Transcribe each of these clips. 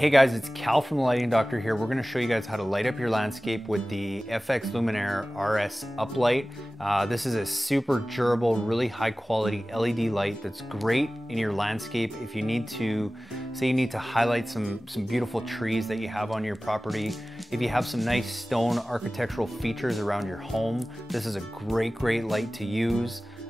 Hey guys, it's Cal from the Lighting Doctor here. We're gonna show you guys how to light up your landscape with the FX Luminaire RS Uplight. Uh, this is a super durable, really high quality LED light that's great in your landscape if you need to, say you need to highlight some, some beautiful trees that you have on your property. If you have some nice stone architectural features around your home, this is a great, great light to use.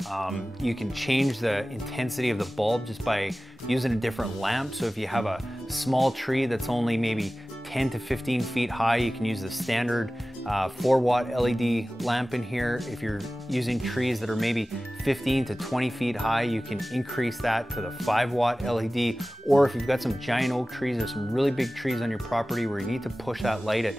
Um, you can change the intensity of the bulb just by using a different lamp. So if you have a small tree that's only maybe 10 to 15 feet high, you can use the standard uh, 4 watt LED lamp in here. If you're using trees that are maybe 15 to 20 feet high, you can increase that to the 5 watt LED. Or if you've got some giant oak trees or some really big trees on your property where you need to push that light at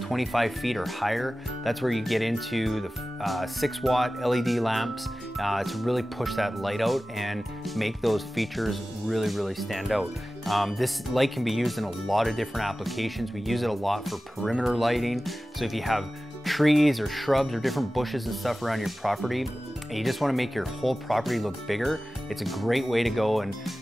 25 feet or higher, that's where you get into the uh, 6 watt LED lamps uh, to really push that light out and make those features really, really stand out. Um, this light can be used in a lot of different applications. We use it a lot for perimeter lighting. So if you have trees or shrubs or different bushes and stuff around your property and you just want to make your whole property look bigger, it's a great way to go and,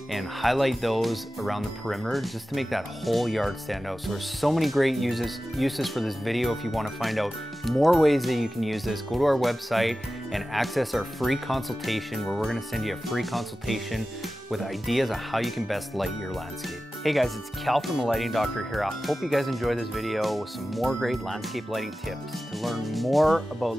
and highlight those around the perimeter just to make that whole yard stand out. So there's so many great uses, uses for this video. If you want to find out more ways that you can use this, go to our website and access our free consultation where we're going to send you a free consultation with ideas on how you can best light your landscape. Hey guys, it's Cal from the Lighting Doctor here. I hope you guys enjoy this video with some more great landscape lighting tips. To learn more about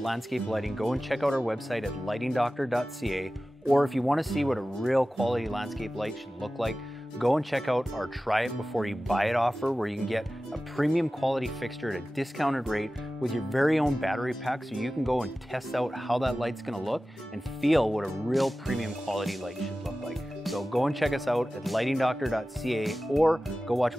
landscape lighting, go and check out our website at lightingdoctor.ca or if you want to see what a real quality landscape light should look like, go and check out our try it before you buy it offer where you can get a premium quality fixture at a discounted rate with your very own battery pack so you can go and test out how that light's going to look and feel what a real premium quality light should look like. So go and check us out at lightingdoctor.ca or go watch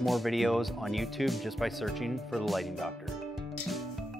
more videos on YouTube just by searching for the Lighting Doctor.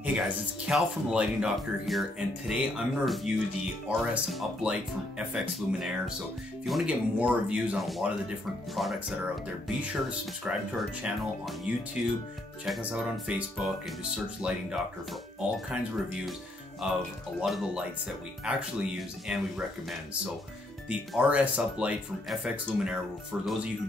Hey guys, it's Cal from the Lighting Doctor here, and today I'm to review the RS Uplight from FX Luminaire. So if you want to get more reviews on a lot of the different products that are out there, be sure to subscribe to our channel on YouTube, check us out on Facebook, and just search Lighting Doctor for all kinds of reviews of a lot of the lights that we actually use and we recommend. So the RS Uplight from FX Luminaire. For those of you who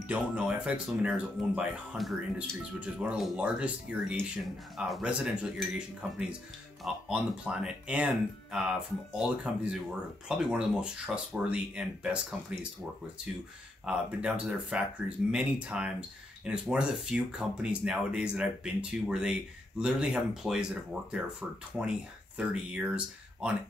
don't know, FX Luminaire is owned by Hunter Industries, which is one of the largest irrigation, uh, residential irrigation companies uh, on the planet. And uh, from all the companies we work with, probably one of the most trustworthy and best companies to work with too. Uh, been down to their factories many times. And it's one of the few companies nowadays that I've been to where they literally have employees that have worked there for 20, 30 years on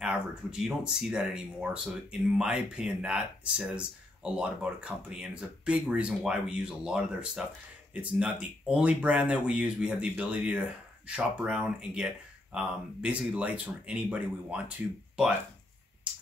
average, which you don't see that anymore. So in my opinion, that says a lot about a company and it's a big reason why we use a lot of their stuff. It's not the only brand that we use. We have the ability to shop around and get um, basically lights from anybody we want to, but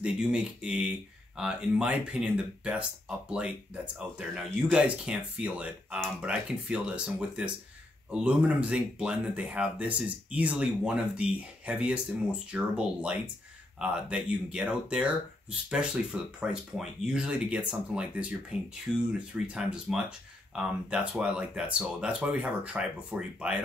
they do make a, uh, in my opinion, the best uplight that's out there. Now you guys can't feel it, um, but I can feel this. And with this aluminum zinc blend that they have. This is easily one of the heaviest and most durable lights uh, that you can get out there, especially for the price point. Usually to get something like this, you're paying two to three times as much. Um, that's why I like that. So that's why we have our try it before you buy it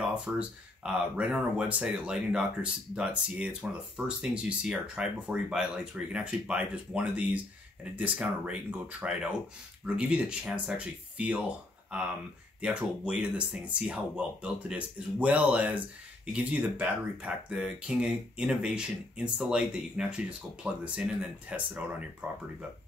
offers. Uh, right on our website at lightingdoctor.ca, it's one of the first things you see our try before you buy lights where you can actually buy just one of these at a discounted rate and go try it out. It'll give you the chance to actually feel um, the actual weight of this thing see how well built it is, as well as it gives you the battery pack, the King Innovation Instalight that you can actually just go plug this in and then test it out on your property. But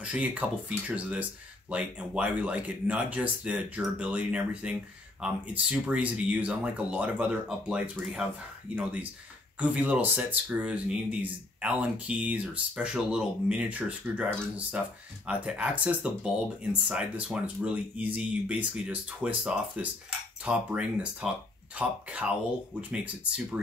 I'll show you a couple features of this light and why we like it, not just the durability and everything. Um, it's super easy to use, unlike a lot of other uplights where you have, you know, these goofy little set screws and you need these Allen keys or special little miniature screwdrivers and stuff. Uh, to access the bulb inside this one is really easy. You basically just twist off this top ring, this top top cowl, which makes it super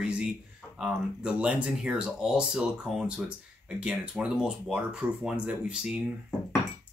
easy. Um, the lens in here is all silicone, so it's again, it's one of the most waterproof ones that we've seen.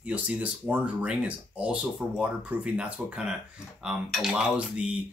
You'll see this orange ring is also for waterproofing. That's what kind of um, allows the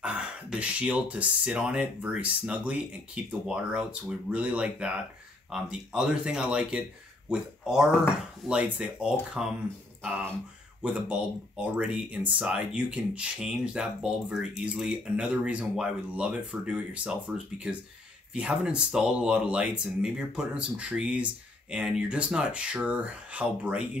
the shield to sit on it very snugly and keep the water out. So we really like that. Um, the other thing I like it with our lights, they all come um, with a bulb already inside. You can change that bulb very easily. Another reason why we love it for do-it-yourselfers because if you haven't installed a lot of lights and maybe you're putting in some trees and you're just not sure how bright you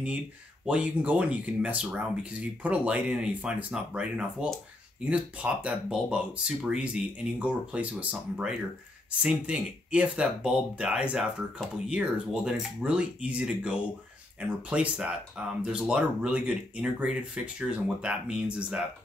need, well, you can go and you can mess around because if you put a light in and you find it's not bright enough, well, you can just pop that bulb out super easy and you can go replace it with something brighter. Same thing, if that bulb dies after a couple years, well then it's really easy to go and replace that. Um, there's a lot of really good integrated fixtures and what that means is that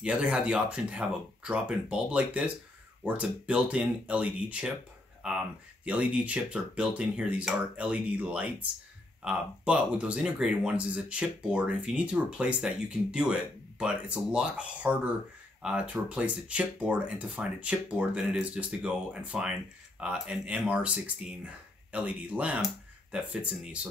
you either have the option to have a drop-in bulb like this or it's a built-in LED chip. Um, the LED chips are built in here. These are LED lights. Uh, but with those integrated ones is a chipboard. And if you need to replace that, you can do it, but it's a lot harder uh, to replace a chipboard and to find a chipboard than it is just to go and find uh, an MR16 LED lamp that fits in these. So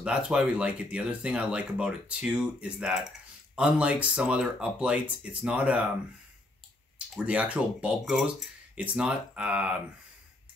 that's why we like it. The other thing I like about it too is that unlike some other uplights, it's not um, where the actual bulb goes, it's not um,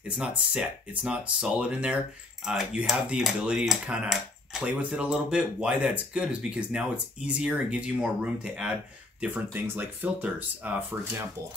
it's not set. It's not solid in there. Uh, you have the ability to kind of play with it a little bit. Why that's good is because now it's easier and gives you more room to add different things like filters, uh, for example.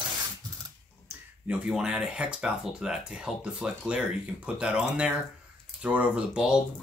You know, if you want to add a hex baffle to that to help deflect glare, you can put that on there, throw it over the bulb,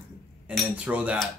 and then throw that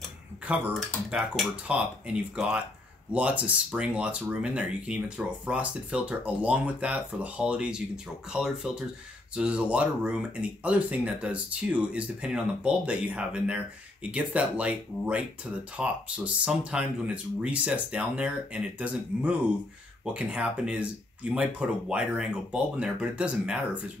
cover back over top, and you've got lots of spring, lots of room in there. You can even throw a frosted filter along with that for the holidays. You can throw colored filters. So there's a lot of room. And the other thing that does too is depending on the bulb that you have in there, it gets that light right to the top. So sometimes when it's recessed down there and it doesn't move, what can happen is you might put a wider angle bulb in there, but it doesn't matter if it's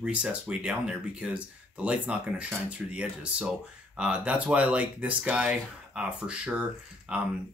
recessed way down there because the light's not gonna shine through the edges. So uh, that's why I like this guy uh, for sure. Um,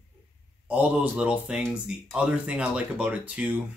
all those little things. The other thing I like about it too,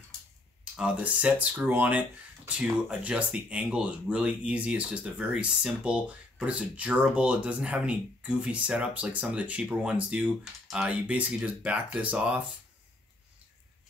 uh, the set screw on it to adjust the angle is really easy. It's just a very simple but it's a durable. It doesn't have any goofy setups like some of the cheaper ones do. Uh, you basically just back this off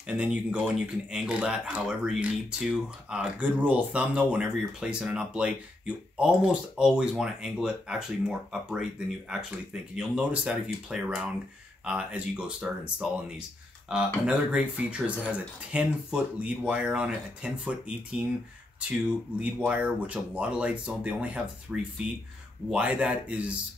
and then you can go and you can angle that however you need to. Uh, good rule of thumb though, whenever you're placing an uplight, you almost always want to angle it actually more upright than you actually think. And you'll notice that if you play around uh, as you go start installing these. Uh, another great feature is it has a 10 foot lead wire on it, a 10 foot 18 to lead wire, which a lot of lights don't. They only have three feet why that is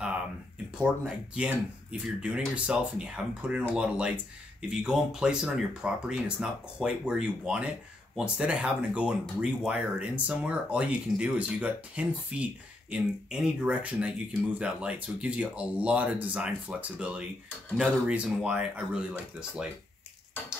um, important. Again, if you're doing it yourself and you haven't put in a lot of lights, if you go and place it on your property and it's not quite where you want it, well, instead of having to go and rewire it in somewhere, all you can do is you got 10 feet in any direction that you can move that light. So it gives you a lot of design flexibility. Another reason why I really like this light.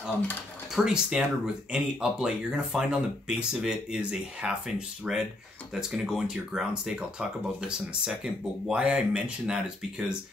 Um, pretty standard with any uplight. You're gonna find on the base of it is a half inch thread that's gonna go into your ground stake. I'll talk about this in a second, but why I mention that is because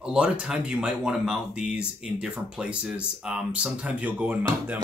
a lot of times you might want to mount these in different places. Um, sometimes you'll go and mount them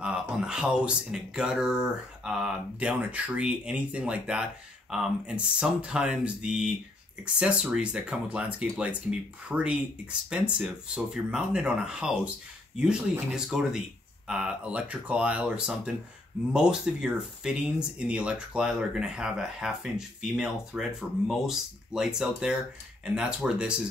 uh, on the house, in a gutter, uh, down a tree, anything like that. Um, and sometimes the accessories that come with landscape lights can be pretty expensive. So if you're mounting it on a house, Usually you can just go to the uh, electrical aisle or something. Most of your fittings in the electrical aisle are gonna have a half inch female thread for most lights out there. And that's where this is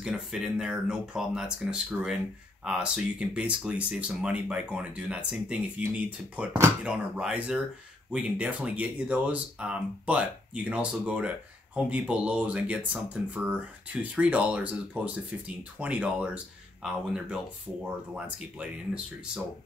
gonna fit in there. No problem, that's gonna screw in. Uh, so you can basically save some money by going and doing that. Same thing if you need to put it on a riser, we can definitely get you those. Um, but you can also go to Home Depot, Lowe's and get something for two, three dollars as opposed to 15, 20 dollars uh, when they're built for the landscape lighting industry. So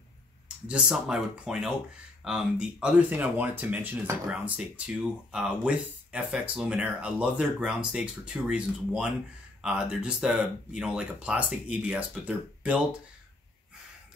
just something I would point out. Um, the other thing I wanted to mention is the ground stake too. Uh, with FX Luminaire, I love their ground stakes for two reasons. One, uh, they're just a, you know, like a plastic ABS, but they're built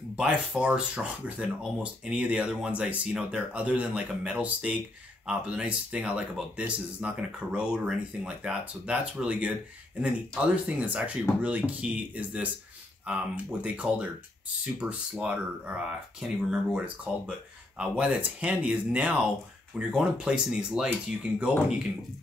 by far stronger than almost any of the other ones I've seen out there other than like a metal stake. Uh, but the nice thing I like about this is it's not going to corrode or anything like that. So that's really good. And then the other thing that's actually really key is this um, what they call their super slaughter, or I can't even remember what it's called, but uh, why that's handy is now when you're going to placing these lights, you can go and you can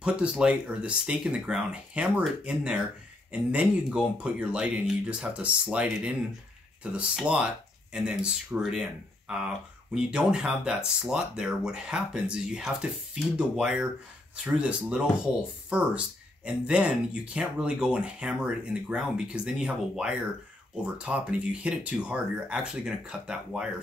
put this light or the stake in the ground, hammer it in there, and then you can go and put your light in. You just have to slide it in to the slot and then screw it in. Uh, when you don't have that slot there, what happens is you have to feed the wire through this little hole first and then you can't really go and hammer it in the ground because then you have a wire over top. And if you hit it too hard, you're actually going to cut that wire.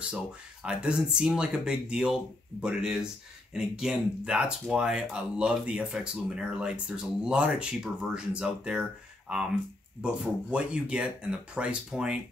So uh, it doesn't seem like a big deal, but it is. And again, that's why I love the FX Luminaire lights. There's a lot of cheaper versions out there. Um, but for what you get and the price point,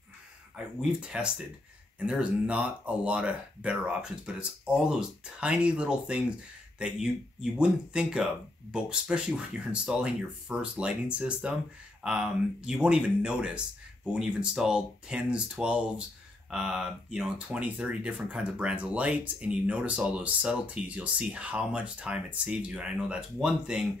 I, we've tested and there is not a lot of better options, but it's all those tiny little things that you you wouldn't think of, but especially when you're installing your first lighting system, um, you won't even notice. But when you've installed 10s, 12s, uh, you know, 20, 30 different kinds of brands of lights, and you notice all those subtleties, you'll see how much time it saves you. And I know that's one thing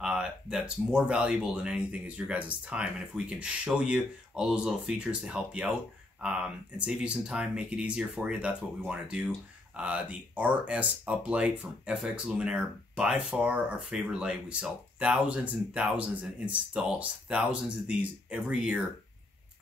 uh, that's more valuable than anything is your guys' time. And if we can show you all those little features to help you out um, and save you some time, make it easier for you, that's what we want to do. Uh, the RS uplight from FX Luminaire, by far our favorite light. We sell thousands and thousands and installs thousands of these every year.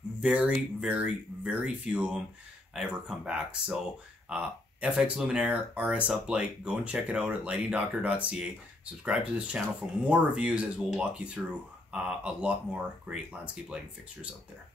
Very, very, very few of them I ever come back. So uh, FX Luminaire RS uplight, go and check it out at lightingdoctor.ca. Subscribe to this channel for more reviews as we'll walk you through uh, a lot more great landscape lighting fixtures out there.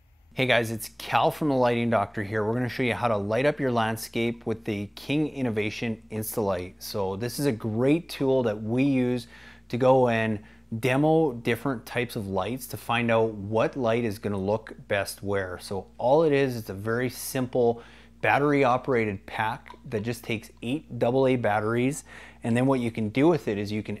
Hey guys, it's Cal from the Lighting Doctor here. We're going to show you how to light up your landscape with the King Innovation Instalight. So this is a great tool that we use to go and demo different types of lights to find out what light is going to look best where. So all it is, it's a very simple battery operated pack that just takes eight AA batteries. And then what you can do with it is you can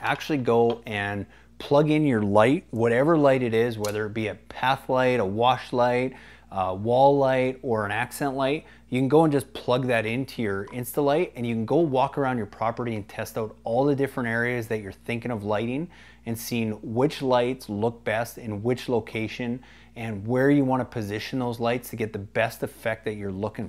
actually go and plug in your light, whatever light it is, whether it be a path light, a wash light, a wall light, or an accent light, you can go and just plug that into your Instalight and you can go walk around your property and test out all the different areas that you're thinking of lighting and seeing which lights look best in which location and where you want to position those lights to get the best effect that you're looking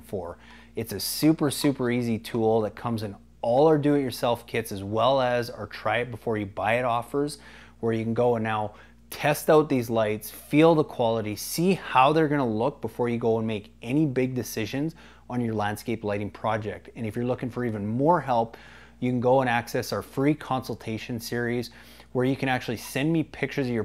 for. It's a super, super easy tool that comes in all our do-it-yourself kits as well as our try it before you buy it offers where you can go and now test out these lights, feel the quality, see how they're gonna look before you go and make any big decisions on your landscape lighting project. And if you're looking for even more help, you can go and access our free consultation series where you can actually send me pictures of your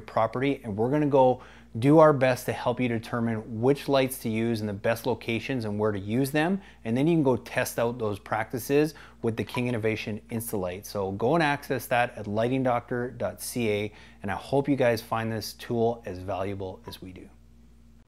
property and we're gonna go do our best to help you determine which lights to use in the best locations and where to use them. And then you can go test out those practices with the King Innovation Instalight. So go and access that at lightingdoctor.ca. And I hope you guys find this tool as valuable as we do.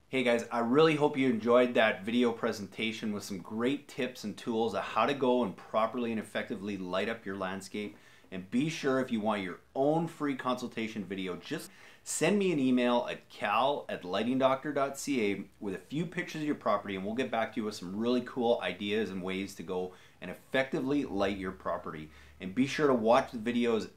Hey guys, I really hope you enjoyed that video presentation with some great tips and tools on how to go and properly and effectively light up your landscape. And be sure if you want your own free consultation video, just send me an email at cal at lightingdoctor.ca with a few pictures of your property and we'll get back to you with some really cool ideas and ways to go and effectively light your property. And be sure to watch the videos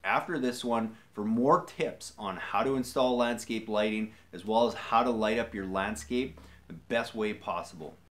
after this one for more tips on how to install landscape lighting as well as how to light up your landscape the best way possible.